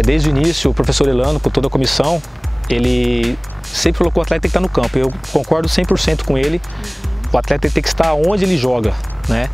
desde o início, o professor Elano, com toda a comissão, ele sempre colocou o atleta tem que estar no campo. Eu concordo 100% com ele. O atleta tem que estar onde ele joga, né?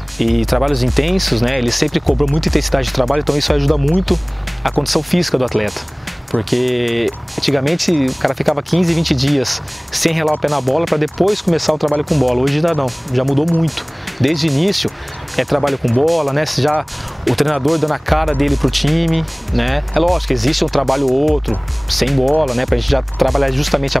E trabalhos intensos, né? Ele sempre cobrou muita intensidade de trabalho, então isso ajuda muito a condição física do atleta. Porque antigamente o cara ficava 15, 20 dias sem relar o pé na bola para depois começar o trabalho com bola. Hoje ainda não, já mudou muito. Desde o início é trabalho com bola, né? Já o treinador dando a cara dele pro time, né? É lógico, existe um trabalho ou outro sem bola, né? Pra gente já trabalhar justamente a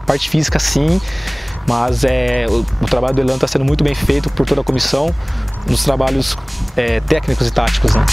parte física sim, mas é, o, o trabalho do Elan está sendo muito bem feito por toda a comissão nos trabalhos é, técnicos e táticos, né?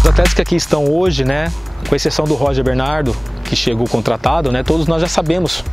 Os atletas que aqui estão hoje, né, com exceção do Roger Bernardo, que chegou contratado, né, todos nós já sabemos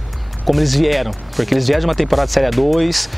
como eles vieram, porque eles vieram de uma temporada de Série 2,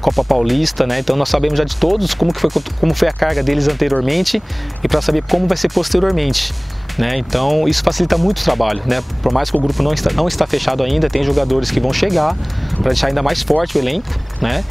Copa Paulista, né? Então nós sabemos já de todos como, que foi, como foi a carga deles anteriormente e para saber como vai ser posteriormente. Né? Então isso facilita muito o trabalho, né? Por mais que o grupo não está, não está fechado ainda, tem jogadores que vão chegar para deixar ainda mais forte o elenco, né?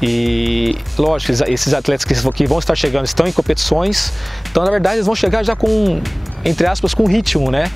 E lógico, esses atletas que vão estar chegando estão em competições, então na verdade eles vão chegar já com, entre aspas, com ritmo, né?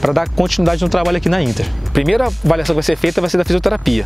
Para dar continuidade no trabalho aqui na Inter. Primeira avaliação que vai ser feita vai ser da fisioterapia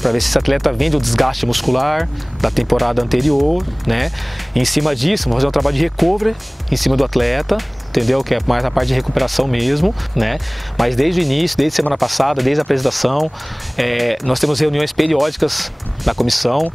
para ver se esse atleta vem do desgaste muscular da temporada anterior, né? E em cima disso, vamos fazer um trabalho de recovery em cima do atleta, entendeu? Que é mais a parte de recuperação mesmo, né? Mas desde o início, desde semana passada, desde a apresentação, é, nós temos reuniões periódicas na comissão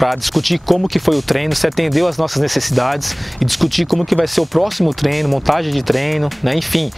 para discutir como que foi o treino, se atendeu às nossas necessidades e discutir como que vai ser o próximo treino, montagem de treino, né? enfim,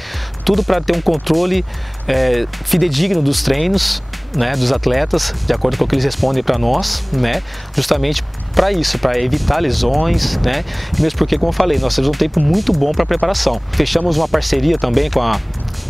tudo para ter um controle é, fidedigno dos treinos, né, dos atletas, de acordo com o que eles respondem para nós, né, justamente para isso, para evitar lesões, né? Mesmo porque, como eu falei, nós temos um tempo muito bom para preparação. Fechamos uma parceria também com a,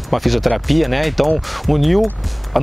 com a fisioterapia, né? Então uniu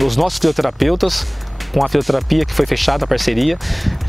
os nossos fisioterapeutas com a fisioterapia que foi fechada a parceria.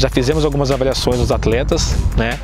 Já fizemos algumas avaliações dos atletas, né?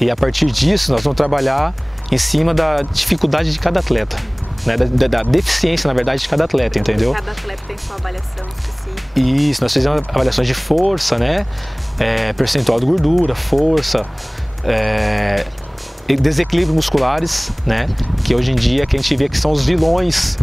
E a partir disso nós vamos trabalhar em cima da dificuldade de cada atleta. Né, da, da, deficiência, na verdade, de cada atleta, entendeu? Cada atleta tem sua avaliação específica. Isso, nós fizemos avaliações de força, né? É, percentual de gordura, força, é, desequilíbrios musculares, né? Que hoje em dia que a gente vê que são os vilões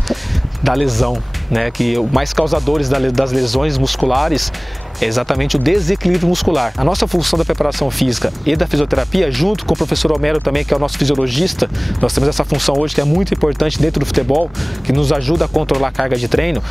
da lesão, né? Que mais causadores das lesões musculares é exatamente o desequilíbrio muscular. A nossa função da preparação física e da fisioterapia, junto com o professor Homero também, que é o nosso fisiologista, nós temos essa função hoje que é muito importante dentro do futebol, que nos ajuda a controlar a carga de treino,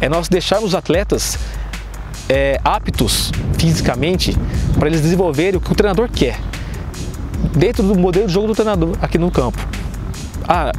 é nós deixarmos os atletas é, aptos fisicamente para eles desenvolverem o que o treinador quer, dentro do modelo de jogo do treinador aqui no campo ah,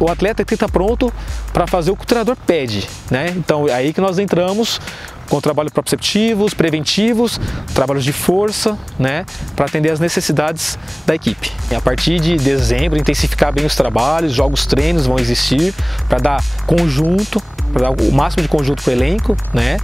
o atleta tem que estar pronto para fazer o que o treinador pede, né? Então é aí que nós entramos com trabalhos proprioceptivos, preventivos, trabalhos de força, né, para atender às necessidades da equipe. E a partir de dezembro, intensificar bem os trabalhos, jogos treinos vão existir para dar conjunto, para dar o máximo de conjunto para o elenco, né?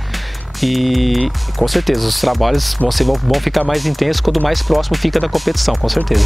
E com certeza os trabalhos vão, ser, vão ficar mais intensos quando mais próximo fica da competição, com certeza.